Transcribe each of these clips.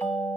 you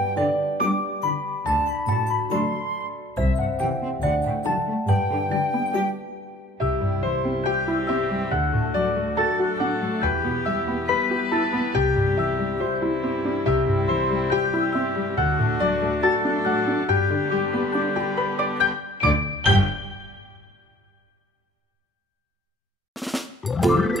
Bye.